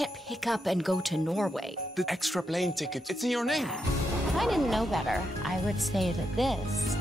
can't pick up and go to Norway. The extra plane ticket, it's in your name. If I didn't know better, I would say that this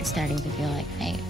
is starting to feel like fate.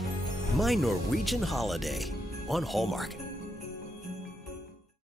My Norwegian Holiday on Hallmark.